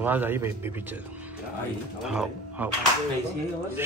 आवाज़ आई भाई पीछे हाँ हाँ। आवाज़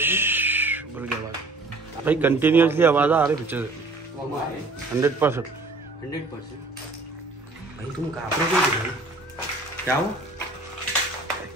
भाई कंटिन्यूसली आवाज़ आ रही पीछे से। हंड्रेड परसेंट हंड्रेड परसेंट भाई तुम कापड़े क्यों भाई? क्या हुआ?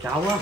क्या हुआ?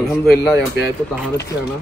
अल्हम्दुलिल्लाह यहाँ पे आए तो तहारत से आना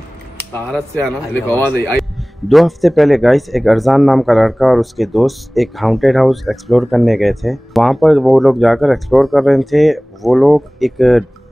तहारत से आना। देखो आवाज़ आई। दो हफ़्ते पहले गाइस एक अरजान नाम का लड़का और उसके दोस्त एक हाउंटेड हाउस एक्सप्लोर करने गए थे। वहाँ पर वो लोग जाकर एक्सप्लोर कर रहे थे। वो लोग एक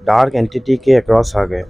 डार्क एंटिटी के अक्रॉस आ गए।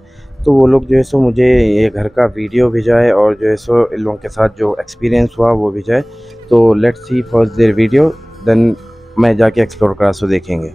तो वो लोग जो है सो मुझे ये घर का वीडियो भेजाए और जो है सो इन लोगों के साथ जो एक्सपीरियंस हुआ वो भेजाए तो let's see first their video then मैं जाके एक्सप्लोर करा सो देखेंगे।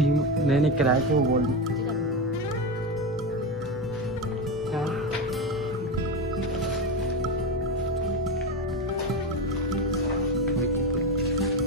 मैंने किराए पे वो बोल दी। क्या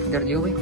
इधर जियो भाई।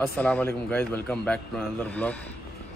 अस्सलाम वालेकुम guys welcome back to another blog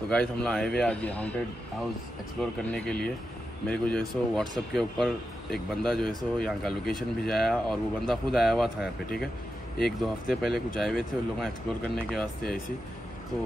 तो गाइस हम लोग आए हुए आज ये हाउस एक्सप्लोर करने के लिए। मेरे को जो है सो व्हाट्सअप के ऊपर एक बंदा जो है सो यहाँ का लोकेशन भिजाया और वो बंदा खुद आया हुआ था यहाँ पे, ठीक है? एक दो हफ़्ते पहले कुछ आए हुए थे उन लोगों एक्सप्लोर करने के वास्ते ऐसी। तो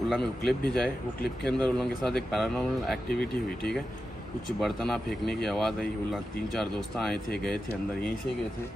उन लोगों को क्लिप भी जाए। वो क्लिप के अंदर उन लोगों के साथ एक पैरानॉर्मल एक्टिविटी हुई, ठीक है? कुछ बर्तना फेंकने की आवाज़ आई। उन तीन चार दोस्त आए थे, गए थे, अंदर यहीं से गए थे।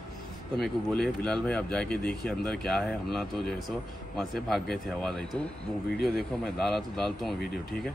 तो मेरे को बोले, बिलाल भाई, आप जाके देखिए अंदर क्या है, हमला तो जो है सो वहाँ से भाग गए थे आवाज़ आई तो। वो वीडियो देखो, मैं डाला तो डालता हूँ वीडियो, ठीक है?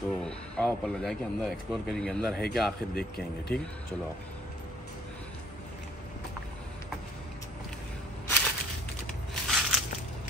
तो आओ पल्ला जाके अंदर एक्सप्लोर करेंगे, अंदर है क्या, आखिर देख के आएँगे, ठीक है? चलो आओ।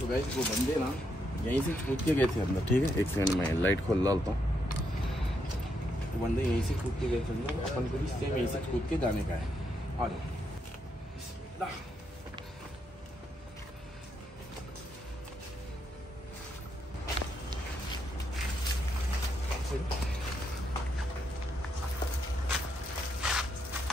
तो गैस वो बंदे ना यहीं से कूद के गए थे अंदर, ठीक है? एक सेकंड में लाइट खोल डालता हूँ। बंदे यहीं से कूद के गए थे अंदर, अपन को भी सेम यहीं से कूद के जाने का है। आ जाओ।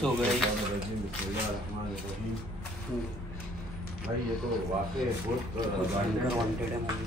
सो गए भाई ये तो वाकई बहुत वांटेड है। मूवी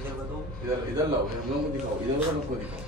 इधर बताओ। इधर इधर लाओ हम लोगों को दिखाओ इधर को दिखाओ।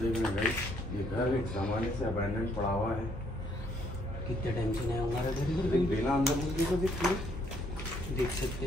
देख रहे ये घर एक जमाने से अबैंडन पड़ा हुआ है। कितने से नया हमारा घर बेला अंदर गई तो देख देख सकते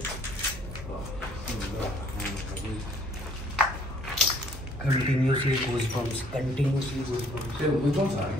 continuously goes bombs continuously goes bombs फिर वो कौन सा है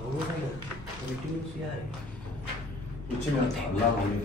वो है कंटिन्यूसली आ रहे हैं। कुछ आता अल्लाह मालिक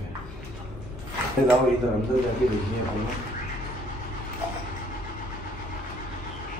है लाओ इधर अंदर जाके देखिए अपन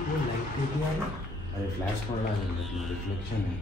वो लाइट भी आ रहा अरे फ्लैश पड़ रहा है इसमें रिफ्लेक्शन है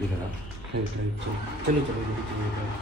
दिख रहा राइट राइट चलो चलो चलो चलो चलो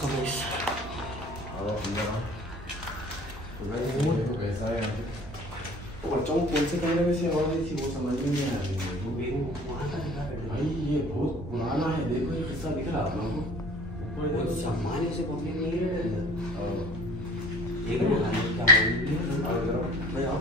सो गाइस और अंदर आओ तो गाइस वो कैसा है यहाँ पे कौन से कमरे में से आवाज़ आई थी वो समझ में नहीं आ रही है वो रहे भाई ये बहुत पुराना है देखो ये किस्सा दिख रहा आप लोगों को से नहीं क्या आओ।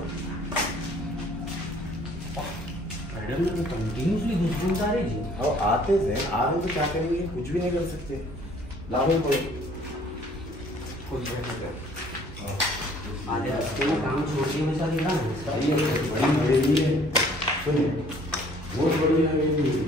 मैडम ने तो कंटिन्यूसली रही थी आते थे आ रहे तो क्या करेंगे कुछ भी नहीं कर सकते लाभों को कुछ आधे रास्ते में काम छोड़ के हमेशा दिखा ये बड़ी हवेली है। सुनिए बहुत बड़ी हवेली है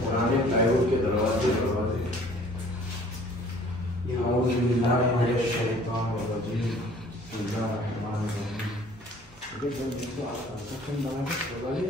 पुराने प्लाईवुड के दरवाजे दरवाजे।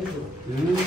तो।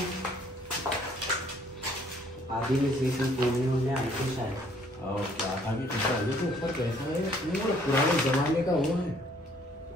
आदि में से से बोलने वाले आई तो शायद। और क्या था कि कितना ये तो ऊपर कैसा है ये वो पुराने जमाने का वो है।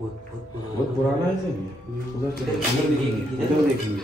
बहुत बहुत पुराना है सर उधर इधर देखिए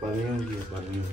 परमियों की है परमियों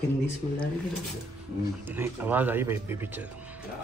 कितनी स्मेल आ रही है नहीं आवाज़ आई भाई अभी पीछे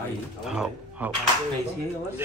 आई हाँ हाँ कैसी है आवाज़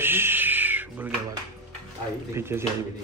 बोल के आवाज़ पीछे से आई भाई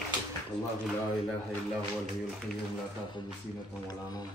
अल्लाह ला इलाहा इल्ला हुवल हय्युल क़य्यूम ला ताखुज़ुहु सीनतुन वला नौम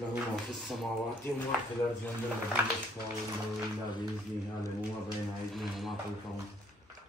लहु मा फ़िस समावाति व मा फ़िल अर्ज़ि वल यशफ़अु इल्ला बिइज़निहि यअलमु मा बैना अयदीहिम व मा ख़ल्फ़हुम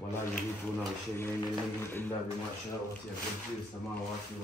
वला युहीतूना बिशैइन मिन इल्मिहि इल्ला बिमा शाअ वसि'a कुर्सियुहु समावाति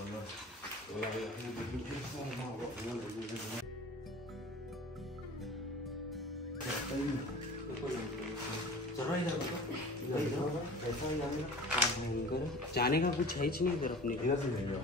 जाने का कुछ है ही नहीं इधर अपने इधर से जाओ।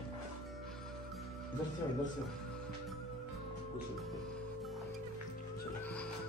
इधर से इधर से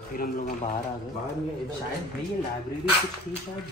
फिर हम लोग बाहर आ गए। बाहर नहीं शायद भाई ये लाइब्रेरी कुछ थी शायद।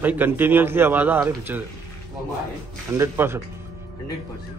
भाई कंटिन्यूसली आवाज़ आ रही से hundred percent hundred percent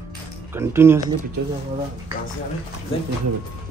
continuously पीछे से आवाज़ आ रही कहाँ से आ रहे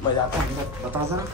मैं जाता हूँ बता जरा।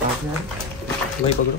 कहाँ से आ रहे भाई पकड़ो।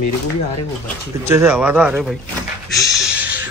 मेरे को भी आ रहे वो पीछे से आवाज़ आ रही भाई बोल के आवाज़ आ रही भाई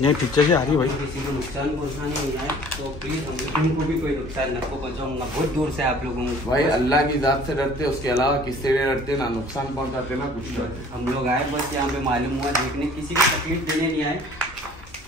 नहीं पीछे से आ रही भाई। किसी को नुकसान पहुँचाने नहीं आए तो प्लीज़ हम लोगों को भी कोई नुकसान न को पहुंचाऊँगा बहुत दूर से आप लोगों को भाई अल्लाह की जात से डरते उसके अलावा किससे भी डरते ना नुकसान पहुंचाते ना कुछ हम लोग आए बस यहाँ पे मालूम हुआ देखने किसी को तकलीफ़ देने नहीं आए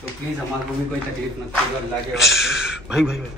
तो प्लीज़ हमारे को भी कोई तकलीफ़ मत करो अल्लाह के वास्ते। भाई भाई भाई।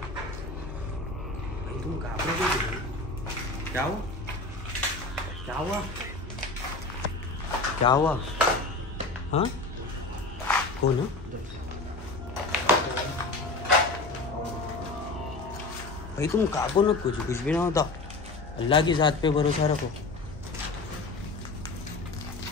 तुम क्यों? क्या हुआ? क्या हुआ? क्या हुआ? हाँ? कौन है? भाई तुम काबू मत कुछ कुछ भी ना होता। अल्लाह की जात पे भरोसा रखो।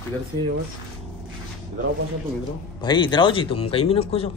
इधर से इधर आओ पास तुम इधर आओ। भाई इधर आओ जी तुम कहीं भी न खो जाओ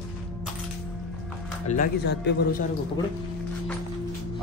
अल्लाह की जात पे भरोसा रखो पकड़ो।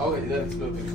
आओ इधर एक्सप्लोर करें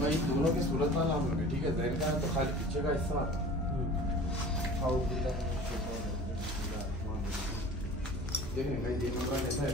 भाई दोनों की सूरत ना लगे ठीक है? जहन का तो खाली पीछे का हिस्सा।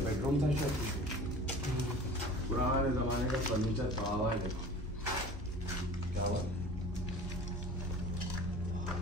बेडरूम था शायद पुराने जमाने का फर्नीचर पड़ा हुआ है क्या है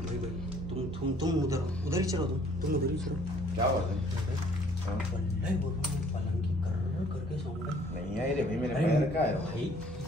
भाई भाई तुम तुम तुम उधर उधर ही चलो तुम। तुम उधर ही चलो। क्या बात है हाँ? वल्लाही बोल रहा हूँ पलंग की कर करके सॉन्ग नहीं आई रे भाई मेरे पैर का है। भाई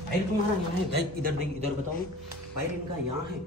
भाई तुम्हारा यहाँ है। देख इधर देख इधर बताओ। पैर इनका यहाँ है।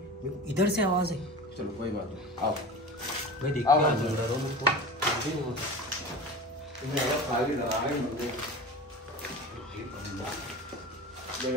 इधर से आवाज़ है। चलो कोई बात नहीं। आओ। भाई देख आओ, के आओ, आ आओ। डरो मत को नहीं होता तुम्हें अगर खाली डरा रहे हैं मुझे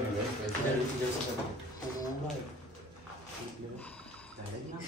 रहे हैं कैसे करो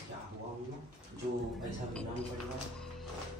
क्या हुआ होगा जो ऐसा परिणाम पड़ेगा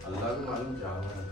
अल्लाह को मालूम क्या हुआ है।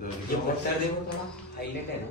ये देखो थोड़ा हाईलाइट है ना?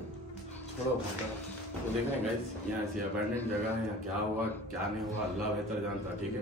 पता तो देख रहे हैं गाइस यहाँ ऐसी अबैंडेंट जगह है यहाँ क्या हुआ क्या नहीं हुआ अल्लाह बेहतर जानता ठीक है?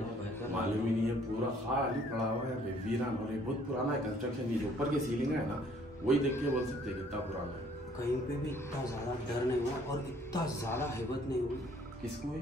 मालूम ही नहीं है पूरा खाली पड़ा हुआ है वीरान और ये बहुत पुराना है कंस्ट्रक्शन ये जो ऊपर की सीलिंग है ना वही देख के बोल सकते हैं कितना पुराना है। कहीं पे भी इतना ज़्यादा डर नहीं हुआ और इतना ज़्यादा हैबत नहीं हुई। किसको है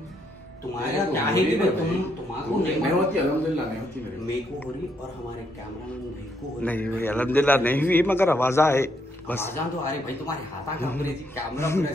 तुम्हारा क्या है कि तुम तुम्हारा नहीं नहीं होती अल्हम्दुलिल्लाह नहीं होती मेरे मेरे को हो रही और हमारे कैमरामैन भाई को हो नहीं भाई अलहमदिल्ला नहीं हुई मगर आवाज़ आए। बस। आवाज़ां तो रही भाई तुम्हारे हाथा रही थी कैमरा पूरा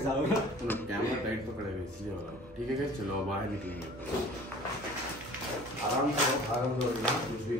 तो कैमरा टाइट पकड़े हुए इसलिए हो रहा। ठीक है चलो बाहर निकलेंगे। आराम से आराम से कुछ भी?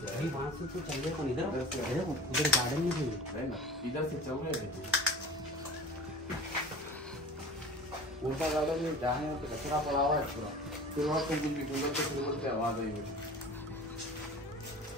भाई वहाँ से तो चल कौन? इधर उधर गार्डन में भी इधर से चल रहे थे। उल्टा गार्डन में जहाँ यहाँ पे कचरा पड़ा हुआ है पूरा। फिर वहाँ पे के आवाज़ आई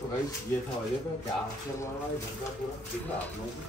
तो भाई ये था वजह पे क्या अक्षर हुआ हमारे घर का पूरा दिख रहा आप लोगों को?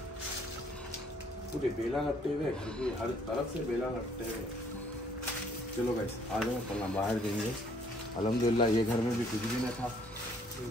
पूरे बेला लपटे हुए घर की हर तरफ़ से बेला लपटे हुए चलो भाई आ जाओ कल हम बाहर देंगे अलहमदिल्ला ये घर में भी कुछ भी नहीं था।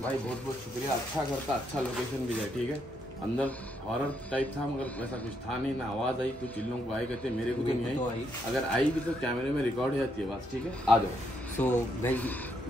भाई बहुत बहुत शुक्रिया। अच्छा घर था अच्छा लोकेशन भी है ठीक है? अंदर हॉरर टाइप था मगर वैसा कुछ था नहीं ना आवाज़ आई कुछ इन लोगों को आई कहते मेरे को तो नहीं तो आई। अगर आई भी तो कैमरे में रिकॉर्ड हो जाती है बस ठीक है? आ जाओ। सो so, भाई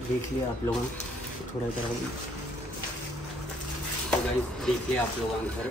देख लिया आप लोगों ने। थोड़ा इधर गाइस देख लिया आप लोग घर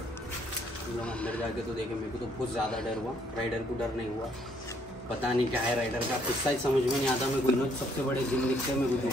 हम लोग अंदर जाके तो देखे मेरे को तो बहुत ज़्यादा डर हुआ। राइडर को डर नहीं हुआ। पता नहीं क्या है राइडर का। किस्सा ही समझ में नहीं आता। मेरे को सबसे बड़े जिम दिखते हैं। मेरे को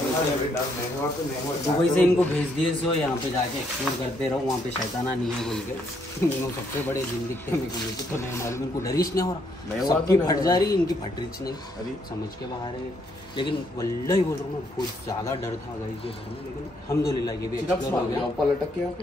दुबई से दुबई से इनको भेज दिए सो यहाँ पे जाके एक्सप्लोर करते रहो। वहाँ पे शैताना नहीं है बोल के। इन्हों सबसे बड़े जिम दिखते हैं मेरे को। को तो नहीं मालूम। इनको डरिश नहीं हो रहा। तो सबकी फट जा रही इनकी फट रही नहीं। अरे। समझ के बाहर है। लेकिन वल्ला ही बोल रहा हूँ मैं बहुत ज़्यादा डर था गाइस ये घर में लेकिन अलहमदुलिल्लाह ये भी एक्सप्लोर हो गया? ऊपर लटक के यहाँ पे?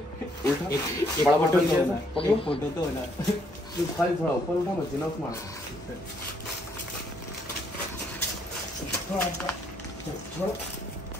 उल्टा? एक एक बड़ा फ़ोटो तो कैसा? होना एक फ़ोटो तो होना तू खाली थोड़ा ऊपर उठा मैं मार।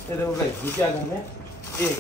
ये गाइस नीचे आ गए हमें एक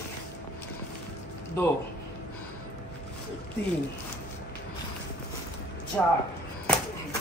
दो तीन चार।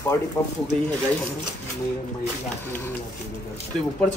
बॉडी पंप हो गई है गाइस मैं मैं में हूँ तो ऊपर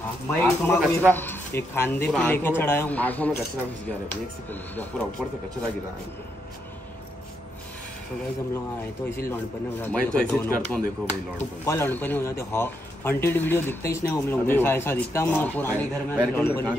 हाँ, मैं आँखों में कचरा। एक खांदे पे लेके चढ़ाया हूँ। आँखों में कचरा घुस गया रे एक सेकंड पूरा ऊपर से कचरा गिरा है। तो गाइस हम लोग आए तो इसी लौंडपने हो जाते मैं तो ऐसे करता हूँ देखो भाई लॉर्ड ऊपर लौंडपने हो जाते हॉ हंटेड वीडियो दिखता ही इसने हम लोग ऐसा ऐसा दिखता है हमारा पुराने घर में पैर लौंडपने हो।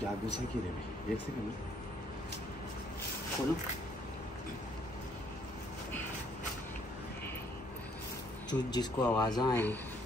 क्या घुसा की रे एक सेकंड खोलो। जो जिसको आवाज़ आए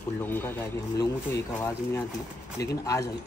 उन लोगों का क्या है हम लोगों को तो एक आवाज़ नहीं आती लेकिन आज हम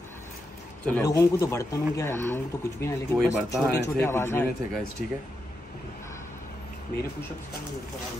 चलो। लोगों को तो बर्तनों क्या है हम लोगों को तो कुछ भी नहीं लेकिन कोई बर्तन छोटे छोटे थे आवाज़ आए। थे ठीक है? मेरे पुशअप्स।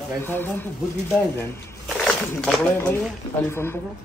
कैसा एकदम तो भूत गीता है जैन पकड़ो ये भाई खाली फ़ोन पकड़ो।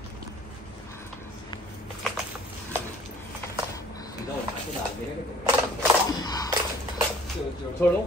छोड़ो।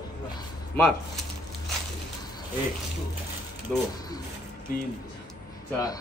मार। एक दो। तीन चार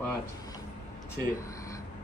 पाँच छ।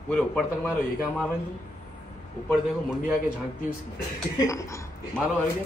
पूरे ऊपर तक मारो ये क्या मार रहे हैं तुम? ऊपर देखो मुंडी आके झांकती है उसकी। मारो आगे।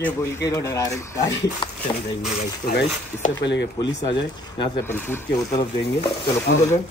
ये बोल के तो डरा रहे गाड़ी चले जाएँगे गाइस तो गाइस इससे पहले कि पुलिस आ जाए यहाँ से अपन कूद के वो तरफ़ जाएँगे। चलो कूदो जाए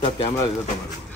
सब कैमरा दे दो तुम्हारे।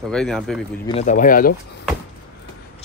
तो गाइस यहाँ पे भी कुछ भी नहीं था। भाई आ जाओ।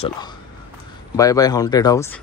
चलो। Bye bye haunted house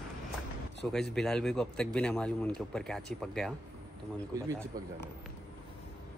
so guys Bilal भाई को अब तक भी नहीं मालूम उनके ऊपर क्या चिपक गया। तो मैं उनको भी चिपक जाने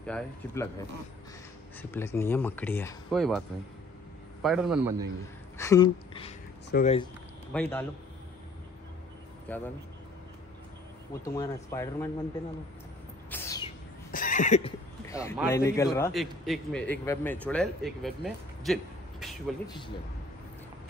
क्या है? चिपलक है। सिपलक नहीं है मकड़ी है। कोई बात नहीं। स्पाइडरमैन बन जाएँगे। सो गाइस भाई डालो। क्या था वो तुम्हारा स्पाइडरमैन बनते ना लोग। नहीं निकल रहा। एक एक में एक वेब में चुड़ैल एक वेब में जिन। बोल के खींच लेना।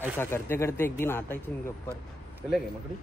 ऐसा करते करते एक दिन आता ही थी इनके ऊपर। चले गए मकड़ी?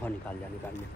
हाँ निकाल लिया निकाल लिया।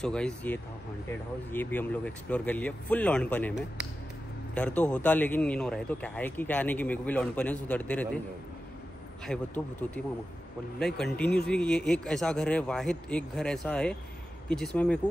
सो गाइज़ ये था हॉन्टेड हाउस ये भी हम लोग एक्सप्लोर कर लिए फुल लौंडपने में। डर तो होता लेकिन इन हो रहे तो क्या है कि क्या नहीं कि मेरे को भी लौंडपने सुधरते रहते। हाय वो तो भूत होती है मामा। वल्लाही कंटिन्यूसली ये एक ऐसा घर है वाहिद एक घर ऐसा है कि जिसमें मेरे को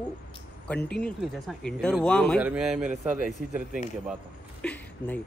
कंटिन्यूसली जैसा इंटर हुआ मैं। घर में आए मेरे साथ ऐसी चलते इनके बात। नहीं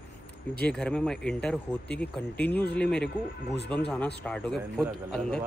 जे घर में मैं इंटर होती कि कंटिन्यूसली मेरे को घूसबम्स आना स्टार्ट हो गए खुद अंदर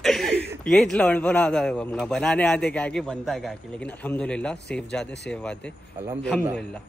ये लौंडपना आता है हमका बनाने आते क्या कि बनता है क्या कि लेकिन अल्हम्दुलिल्लाह सेफ़ जाते सेफ़ आते। अल्हम्दुलिल्लाह।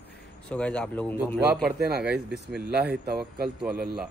सो गाइज़ आप लोगों को दुआ पढ़ते ना गाइस बिस्मिल्लाह तवक्कल तो अल्लाह।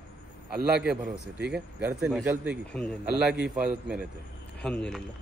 अल्लाह के भरोसे ठीक है? घर से निकलते की अल्लाह की हिफाजत में रहते। अल्हम्दुलिल्लाह।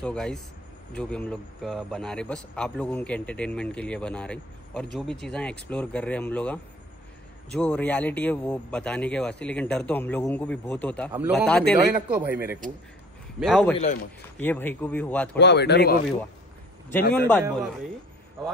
सो गाइज़ जो भी हम लोग बना रहे बस आप लोगों के एंटरटेनमेंट के लिए बना रहे और जो भी चीज़ें एक्सप्लोर कर रहे हैं हम लोग हाँ, जो रियलिटी है वो बताने के वास्ते लेकिन डर तो हम लोगों को भी बहुत होता। हम लोगों बताते ही नहीं नको भाई मेरे को। मेरे आओ को भाई। मत। ये भाई को भी हुआ थोड़ा। हुआ मेरे को भी हुआ। जेन्यून बात बोल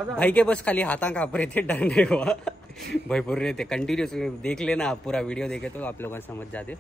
भाई के बस खाली हाथा काँप रहे थे डर नहीं हुआ। भाई बोल रहे थे कंटिन्यूस देख लेना आप पूरा वीडियो देखे तो आप लोग समझ जाते।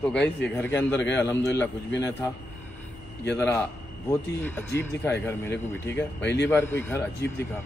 तो गाइस ये घर के अंदर गए अल्हम्दुलिल्लाह कुछ भी नहीं था। ये ज़रा बहुत ही अजीब दिखा है घर मेरे को भी ठीक है? पहली बार कोई घर अजीब दिखा।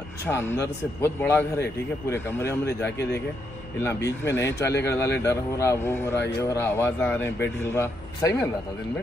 अच्छा अंदर से बहुत बड़ा घर है ठीक है? पूरे कमरे वमरे जाके देखे। इतना बीच में नए चाले कर डाले डर हो रहा वो हो रहा ये हो रहा आवाज़ आ रहे हैं बेड हिल रहा। सही मिल रहा था दिन में?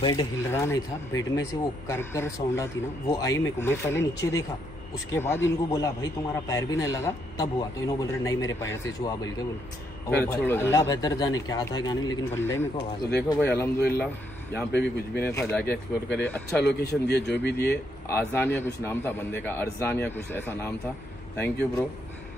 बेड हिल रहा नहीं था। बेड में से वो कर कर साउंड आती ना वो आई मेरे को। मैं पहले नीचे देखा उसके बाद इनको बोला भाई तुम्हारा पैर भी नहीं लगा। तब हुआ तो इन्होंने बोल रहे नहीं मेरे पैर से छुआ बोल के बोल। अल्लाह बेहतर जाने क्या था क्या नहीं लेकिन बल्ले मेरे को आवाज़ तो देखो भाई अल्हम्दुलिल्लाह। यहाँ पे भी कुछ भी नहीं था जाके एक्सप्लोर करे। अच्छा लोकेशन दिए जो भी दिए। आजान या कुछ नाम था बंदे का अरजान या कुछ ऐसा नाम था। थैंक यू ब्रो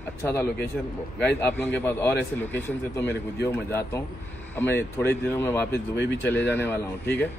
अच्छा था लोकेशन गाइज़ आप लोगों के पास और ऐसे लोकेशन से तो मेरे को दियो मैं जाता हूँ। अब मैं थोड़े दिनों में वापस दुबई भी चले जाने वाला हूँ ठीक है?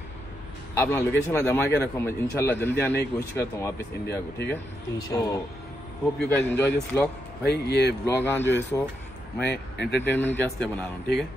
आप ना लोकेशन जमा के रखो मैं इनशाला जल्दी आने की कोशिश करता हूँ वापस इंडिया को ठीक है? तो hope you guys enjoy this blog भाई ये ब्लॉग जो है सो मैं एंटरटेनमेंट के वास्ते बना रहा हूँ ठीक है?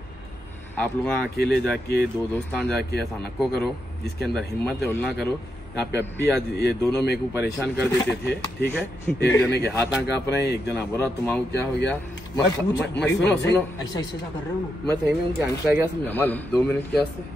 आप लोग अकेले जाके दो दोस्तान जाके ऐसा नको करो जिसके अंदर हिम्मत है उल्ला करो। यहाँ पे अब भी आज ये दोनों मेरे को परेशान कर देते थे ठीक है? एक जने के हाथ काँप रहे हैं एक जना बोला तुम्हारा क्या हो गया? मैं- सुनो सुनो। ऐसा ऐसा कर रहे हो ना? मैं सही में उनकी आँख आ गया समझा? मालूम? दो मिनट के वास्ते है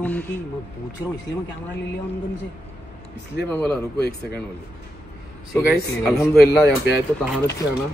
उनकी। मैं पूछ रहा हूँ इसलिए मैं कैमरा ले लिया उनगन से। इसलिए मैं बोला रुको एक सेकंड बोलो तो गाइस अल्हम्दुलिल्लाह यहाँ पे आए तो तहारत से आना।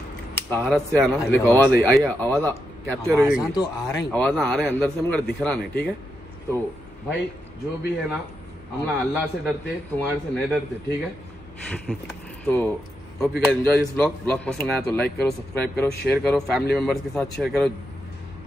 तहारत से आना। देखो आवाज़ आई। आई आवाज़ कैप्चर आवाज़ां हुई तो आ रही। आवाज़ आ रहे हैं अंदर से मगर दिख रहा नहीं ठीक है? तो भाई जो भी है ना हम ना अल्लाह से डरते तुम्हारे से नहीं डरते ठीक है? तो hope you guys enjoy this blog blog पसंद आया तो लाइक करो सब्सक्राइब करो शेयर करो फैमिली मेंबर्स के साथ शेयर करो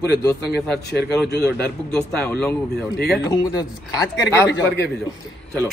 पूरे दोस्तों के साथ शेयर करो जो जो डरपुक दोस्त हैं उन लोगों को भेजाओ ठीक है? लोगों को तो खास करके भेजो। करके भेजो। चलो।